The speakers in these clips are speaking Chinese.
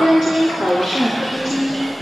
登机口上飞机。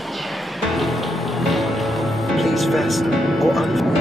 Please fasten or unfasten.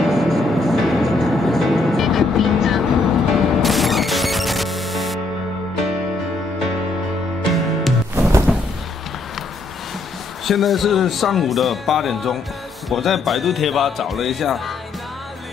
现在是上午的八点钟，我在百度贴吧找了一下，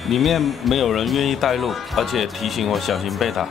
里面没有人愿意带路，而且提醒我小心被打。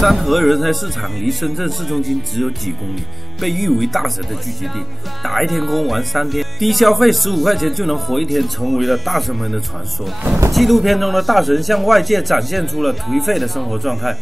三河人才市场离深圳市中心只有几公里，被誉为大神的聚集地，打一天工玩三天，低消费十五块钱就能活一天，成为了大神们的传说。纪录片中的大神向外界展现出了颓废的生活状态。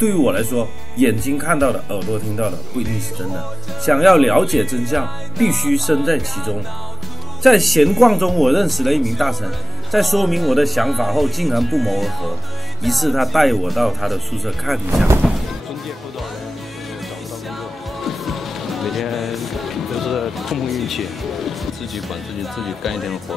对于我来说，眼睛看到的、耳朵听到的不一定是真的。想要了解真相，必须身在其中。在闲逛中，我认识了一名大神，在说明我的想法后，竟然不谋而合。于是他带我到他的宿舍看一下。中介不多人，找不到工作，每天都是碰碰运气，自己管自己，自己干一点活，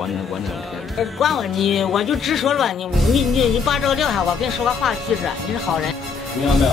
玩两玩两天。呃管我你，我就直说了，你你你你把这个撂下，我跟你说个话记着，你是好人。明白没有？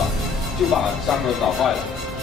就把山河搞坏了。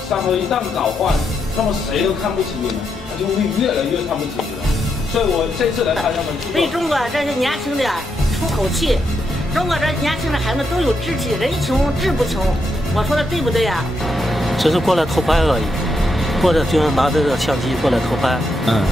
山河一旦搞坏，那么谁都看不起你们，他就会越来越看不起你们。所以我这次来参加们去为中国这些年轻的出口气，中国这年轻的孩子都有志气，人穷志不穷。我说的对不对呀、只是过来偷拍而已，或者就是拿着这个相机过来偷拍。嗯，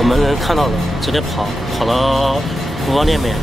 我们人看到了，直接跑，跑到服装店面，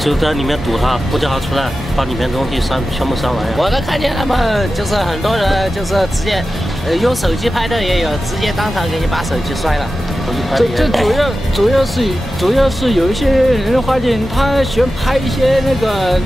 就在里面堵他，不叫他出来，把里面东西删，全部删完呀。我都看见他们，就是很多人就是直接，呃，用手机拍的也有，直接当场给你把手机摔了。这这主要主要是主要是有一些人发现他喜欢拍一些那个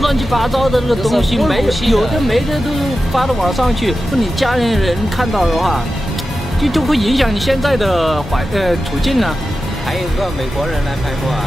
乱七八糟的那个东西，没不入戏的有的没的都发到网上去，不你家里人看到的话，就就会影响你现在的环呃处境呢、还有一个美国人来拍过啊，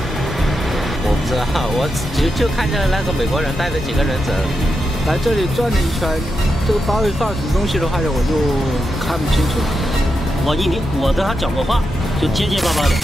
我不知道，我就就看见那个美国人带着几个人走。来这里转了一圈，这个包里放什么东西的话，我就看不清楚了。我一听我跟他讲过话，就结结巴巴的。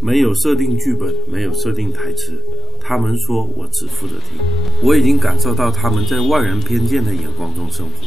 没有设定剧本，没有设定台词，他们说我只负责听。我已经感受到他们在外人偏见的眼光中生活，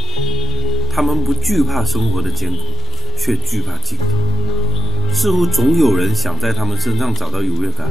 他们不惧怕生活的艰苦，却惧怕镜头。似乎总有人想在他们身上找到优越感，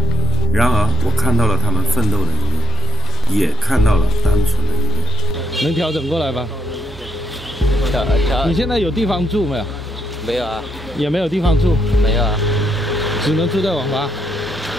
然而我看到了他们奋斗的一面，也看到了单纯的一面。能调整过来吧？调调你现在有地方住没有？没有啊，也没有地方住，没有啊，只能住在网吧。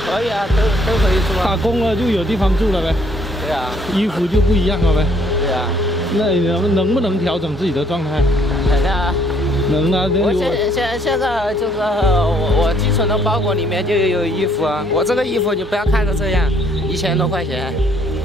可以啊，都都可以住啊。打工了就有地方住了呗，对啊，衣服就不一样了呗。对啊，那你能能不能调整自己的状态？等下。能我现现现在就是我我寄存的包裹里面就有衣服啊，我这个衣服你不要看着这样，一千多块钱，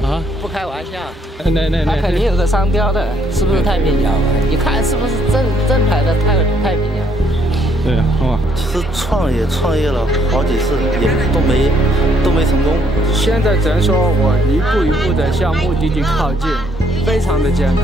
啊，不开玩笑，那那那肯定有个商标的，是不是太平洋？你看是不是正正牌的太太平洋？对好吧，其实创业创业了好几次，也都没都没成功。现在只能说我一步一步的向目的地靠近，非常的艰难，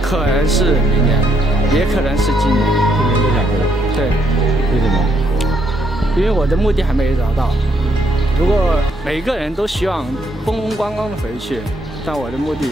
可能是明年，也可能是今年。今年就想回来，对，为什么？因为我的目的还没找到。如果每个人都希望风风光光的回去，但我的目的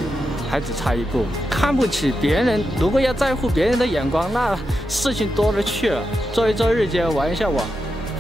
还只差一步。看不起别人，如果要在乎别人的眼光，那事情多了去了。做一做日结，玩一下网，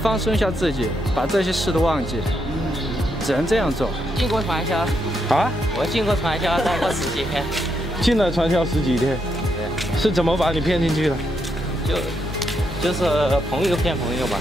放松一下自己，把这些事都忘记，只能这样做。进过传销，啊？我进过传销，待过十几天，进了传销十几天，对，是怎么把你骗进去的？就就是朋友骗朋友嘛。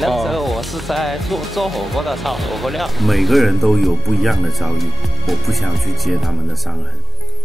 那个时候我是在做做火锅的，炒火锅料。每个人都有不一样的遭遇，我不想去揭他们的伤痕，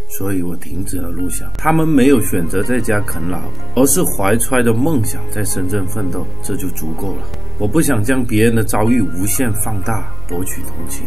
所以我停止了录像。他们没有选择在家啃老，而是怀揣着梦想在深圳奋斗，这就足够了。我不想将别人的遭遇无限放大，博取同情。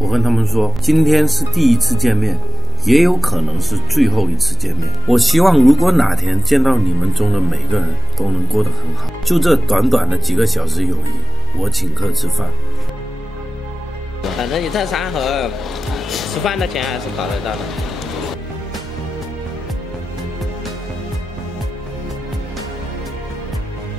我跟他们说，今天是第一次见面，也有可能是最后一次见面。我希望，如果哪天见到你们中的每个人都能过得很好，就这短短的几个小时友谊，我请客吃饭。反正你在三河吃饭的钱还是搞得到的。